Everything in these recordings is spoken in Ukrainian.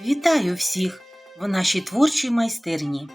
Вітаю всіх в нашій творчій майстерні.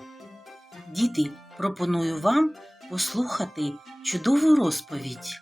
Діти, пропоную вам послухати чудову розповідь.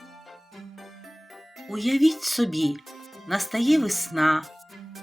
Уявіть собі, настає весна,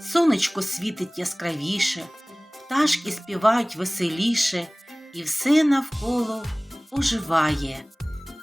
сонечко світить яскравіше, пташки співають веселіше, і все навколо оживає.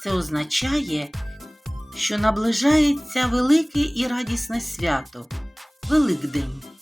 Це означає, що наближається велике і радісне свято Великдень.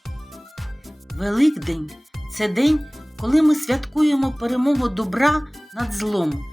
Великдень це день, коли ми святкуємо перемогу добра над злом.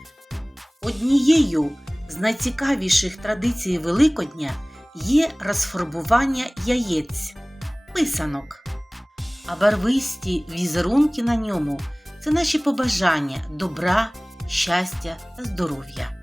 Однією з найцікавіших традицій Великодня є розфарбування яєць, писанок. А барвисті візерунки на ньому це наші побажання добра, щастя та здоров'я.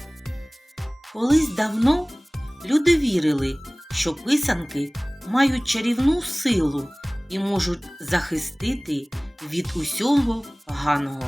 Колись давно люди вірили, що писанки мають чарівну силу і можуть захистити від усього поганого.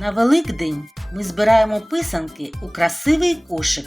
На Великдень ми збираємо писанки у красивий кошик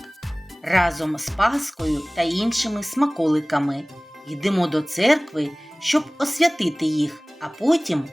разом з паскою та іншими смаколиками. Йдемо до церкви, щоб освятити їх, а потім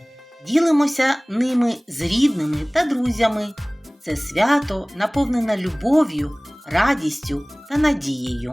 ділимося ними з рідними та друзями. Це свято наповнене любов'ю, радістю та надією.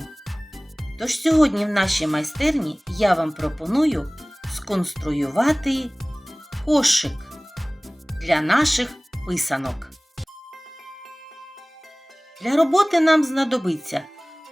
Тож сьогодні в нашій майстерні я вам пропоную сконструювати кошик для наших писанок. Для роботи нам знадобиться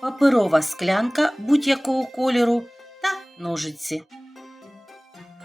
паперова склянка будь-якого кольору та ножиці.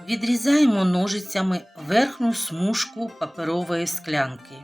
Відрізаємо ножицями верхню смужку паперової склянки.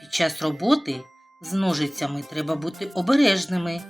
Під час роботи з ножицями треба бути обережними,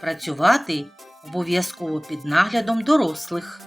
працювати обов'язково під наглядом дорослих.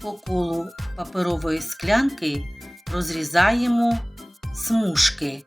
По колу паперової склянки розрізаємо смужки.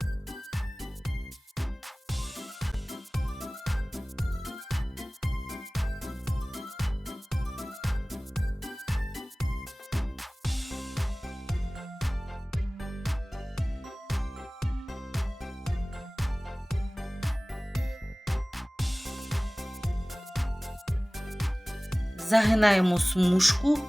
Загинаємо смужку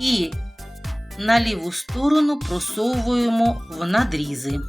і на ліву сторону просовуємо в надрізи.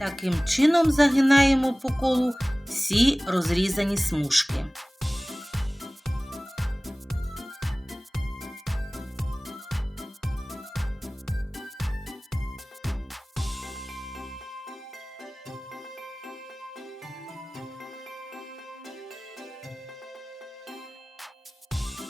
Таким чином загинаємо по колу всі розрізані смужки.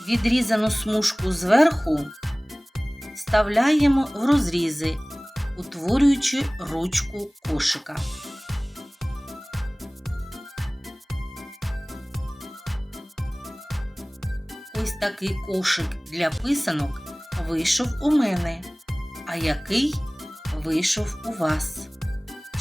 Відрізану смужку зверху вставляємо в розрізи, утворюючи ручку кошика. Ось такий кошик для писанок вийшов у мене. А який вийшов у вас?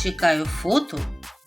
Чекаю фото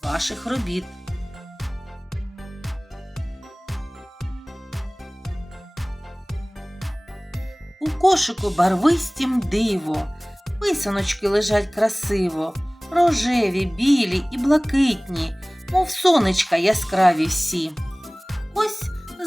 ваших робіт. Кошику барвистім диво, писаночки лежать красиво, рожеві, білі і блакитні, мов сонечка яскраві всі. Ось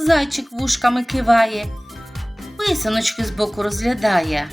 зайчик вушками киває, писаночки збоку розглядає.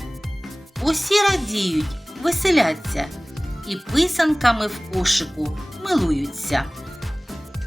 Усі радіють, веселяться і писанками в кошику милуються.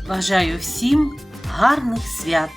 Бажаю всім гарних свят!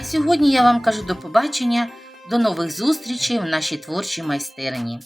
А сьогодні я вам кажу до побачення, до нових зустрічей в нашій творчій майстерні.